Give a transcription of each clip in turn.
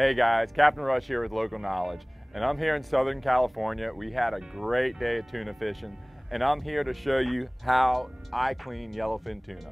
Hey guys, Captain Rush here with Local Knowledge, and I'm here in Southern California. We had a great day of tuna fishing, and I'm here to show you how I clean yellowfin tuna.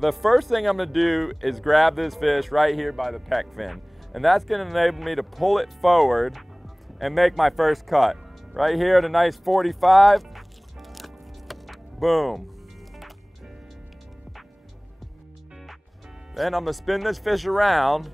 The first thing I'm gonna do is grab this fish right here by the pec fin, and that's gonna enable me to pull it forward and make my first cut. Right here at a nice 45, boom. Then I'm gonna spin this fish around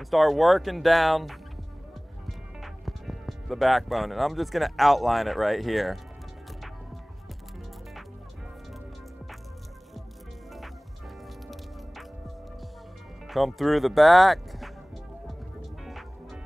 and start working down the backbone. And I'm just gonna outline it right here. Come through the back,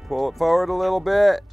pull it forward a little bit.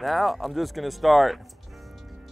Now I'm just gonna start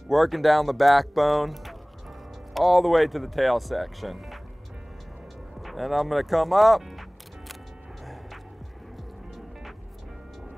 working down the backbone all the way to the tail section. And I'm gonna come up.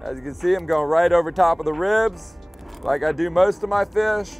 As you can see, I'm going right over top of the ribs, like I do most of my fish.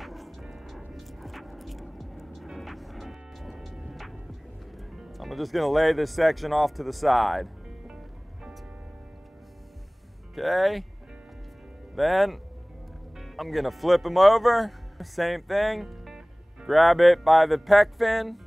I'm just gonna lay this section off to the side. Okay, then I'm gonna flip him over same thing. Grab it by the pec fin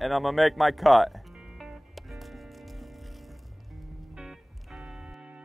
and I'm gonna make my cut.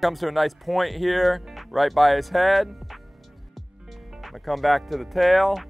Comes to a nice point here, right by his head. I'm gonna come back to the tail.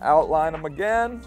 Outline him again.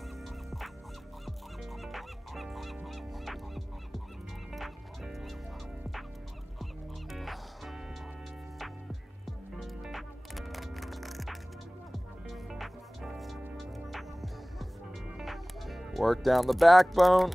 Work down the backbone.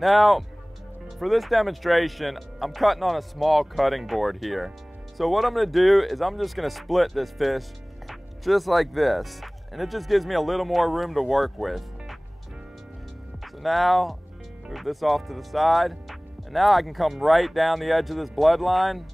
Now, for this demonstration, I'm cutting on a small cutting board here. So what I'm gonna do is I'm just gonna split this fish just like this. And it just gives me a little more room to work with. So now Move this off to the side. And now I can come right down the edge of this bloodline.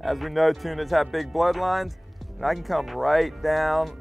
As we know, tunas have big bloodlines. And I can come right down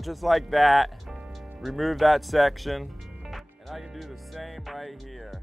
just like that, remove that section. And I can do the same right here.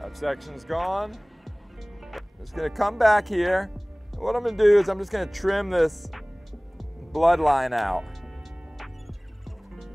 That section's gone. Just gonna come back here. What I'm gonna do is I'm just gonna trim this bloodline out.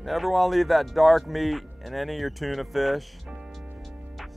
Never wanna leave that dark meat in any of your tuna fish.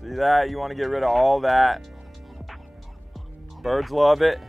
See that? You wanna get rid of all that. Birds love it.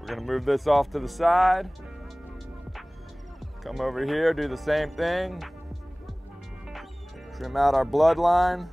We're gonna move this off to the side. Come over here, do the same thing. Trim out our bloodline.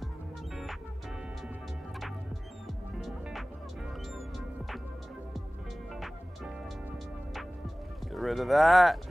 Rid of that.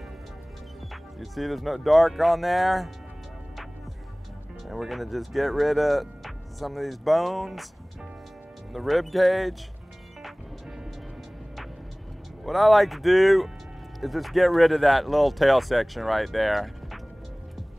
You see there's no dark on there. And we're gonna just get rid of some of these bones the rib cage. What I like to do is just get rid of that little tail section right there.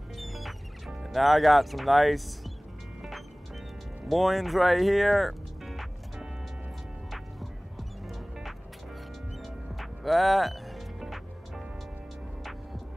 And now I got some nice loins right here. That.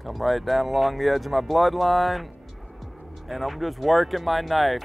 Come right down along the edge of my bloodline. And I'm just working my knife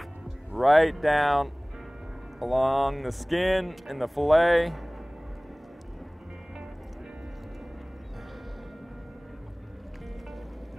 right down along the skin and the fillet.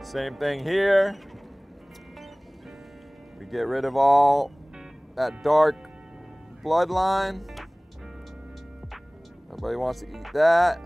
Same thing here. We get rid of all that dark bloodline. Nobody wants to eat that.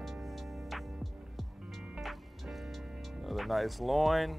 Another nice loin.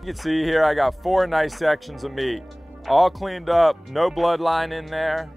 You can see here I got four nice sections of meat. All cleaned up, no bloodline in there.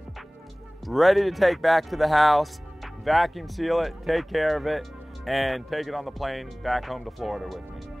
Ready to take back to the house, vacuum seal it, take care of it, and take it on the plane back home to Florida with me.